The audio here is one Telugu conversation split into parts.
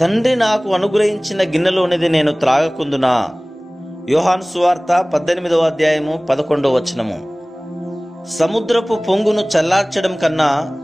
తండ్రి నాకు అనుగ్రహించిన గిన్నెలోనిది నేను త్రాగకుందునా యోహాన్ సువార్త పద్దెనిమిదవ అధ్యాయము పదకొండవ వచనము. సముద్రపు పొంగును చల్లార్చడం కన్నా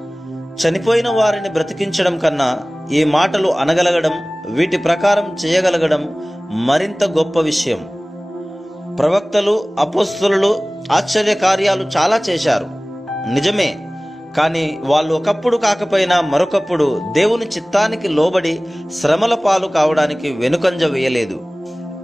చనిపోయిన వారిని బ్రతికించడం కన్నా ఈ మాటలు అనగలగడం వీటి ప్రకారం చేయగలగడం మరింత గొప్ప విషయం. ప్రవక్తలు అపోస్తులు ఆశ్చర్య కార్యాలు చాలా చేశారు. నిజమే కానీ వాళ్ళు ఒకప్పుడు కాకపోయినా మరొకప్పుడు దేవుని చిత్తానికి లోబడి శ్రమల పాలు కావడానికి వెనుకంజ వేయలేదు.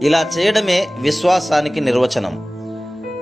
ఇలా చేయడమే విశ్వాసానికి నిర్వచనం.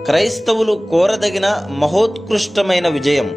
క్రైస్తవులు కోరదగిన మహోత్కృష్టమైన విజయం.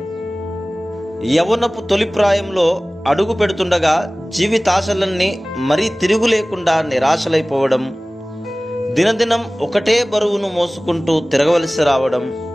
యవనపు తొలిప్రాయంలో అడుగు పెడుతుండగా జీవితాశలన్నీ మరీ తిరుగు లేకుండా నిరాశలైపోవడం దినదినం ఒకటే బరువును మోసుకుంటూ తిరగవలసి రావడం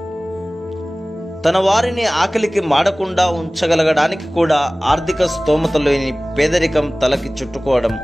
తన వారిని ఆకలికి మాడకుండా ఉంచగలగడానికి కూడా ఆర్థిక స్తోమత లేని పేదరికం తలకి చుట్టుకోవడం.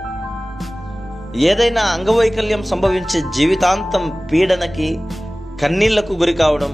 ఏదైనా అంగవైకల్యం సంభవించే జీవితాంతం పీడనకి కన్నీళ్ళకు గురి కావడం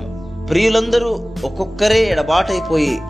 ప్రియులందరూ ఒక్కొక్కరే ఎడబాటైపోయి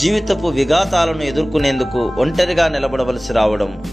జీవితపు విఘాతాలను ఎదుర్కొనేందుకు ఒంటరిగా నిలబడవలసి రావడం.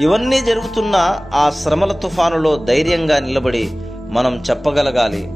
ఇవన్నీ జరుగుతున్న ఆ శ్రమల తుఫానులో ధైర్యంగా నిలబడి మనం చెప్పగలగాలి.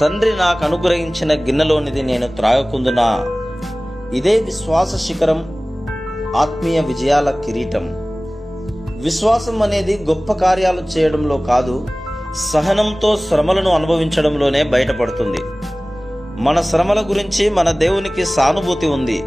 తండ్రి నాకు అనుగ్రహించిన గిన్నెలోనిది నేను త్రాగకుందునా? ఇదే విశ్వాస శిఖరం ఆత్మీయ విజయాల కిరీటం. విశ్వాసం అనేది గొప్ప కార్యాలు చేయడంలో కాదు సహనంతో శ్రమలను అనుభవించడంలోనే బయటపడుతుంది. మన శ్రమల గురించి మన దేవునికి సానుభూతి ఉంది.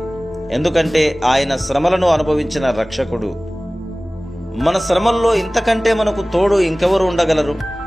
ఎందుకంటే ఆయన శ్రమలను అనుభవించిన రక్షకుడు. మన శ్రమల్లో ఇంతకంటే మనకు తోడు ఇంకెవరు ఉండగలరు?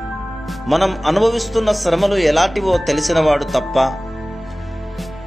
మనం అనుభవిస్తున్న శ్రమలు ఎలాంటివో తెలిసినవాడు తప్ప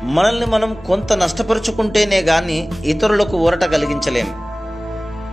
మనల్ని మనం కొంత నష్టపరుచుకుంటేనే కానీ ఇతరులకు ఊరట కలిగించలేం.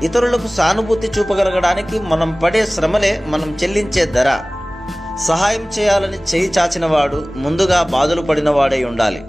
ఇతరులకు సానుభూతి చూపగలగడానికి మనం పడే శ్రమలే మనం చెల్లించే ధర. సహాయం చేయాలని చేయి చాచినవాడు ముందుగా బాధలు పడినవాడై ఉండాలి.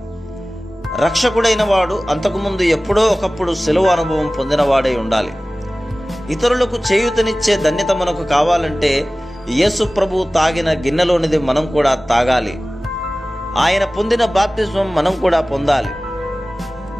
రక్షకుడైన వాడు అంతకుముందు ఎప్పుడో ఒకప్పుడు సెలవు అనుభవం పొందినవాడై ఉండాలి. ఇతరులకు చేయూతనిచ్చే ధన్యత మనకు కావాలంటే యేసు ప్రభు తాగిన గిన్నెలోనిది మనం కూడా తాగాలి. ఆయన పొందిన బాప్తిజం మనం కూడా పొందాలి.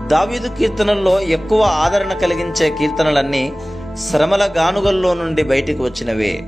దావీదు కీర్తనల్లో ఎక్కువ ఆదరణ కలిగించే కీర్తనలన్నీ శ్రమల గానుగల్లో నుండి బయటికి వచ్చినవే.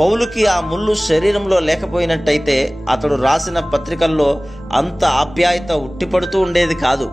పౌలుకి ఆ ముళ్ళు శరీరంలో లేకపోయినట్టయితే అతడు రాసిన పత్రికల్లో అంత ఆప్యాయత ఉట్టిపడుతూ ఉండేది కాదు.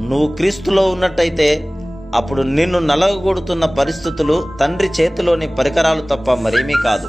నువ్వు క్రీస్తులో ఉన్నట్టయితే అప్పుడు నిన్ను నలగొడుతున్న పరిస్థితులు తండ్రి చేతిలోని పరికరాలు తప్ప మరేమీ కాదు.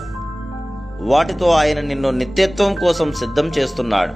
వాటితో ఆయన నిన్ను నిత్యత్వం కోసం సిద్ధం చేస్తున్నాడు.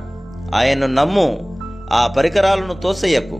ఆయన్ను నమ్ము ఆ పరికరాలను తోసేయకు.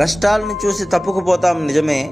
కష్టాలను చూసి తప్పుకుపోతాం నిజమే.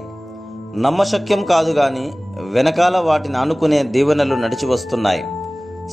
నమ్మశక్యం కాదు గాని వెనకాల వాటిని ఆనుకునే దీవెనలు నడిచి వస్తున్నాయి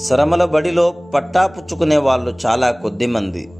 శ్రమల బడిలో పట్టా పుచ్చుకునే వాళ్ళు చాలా కొద్దిమంది.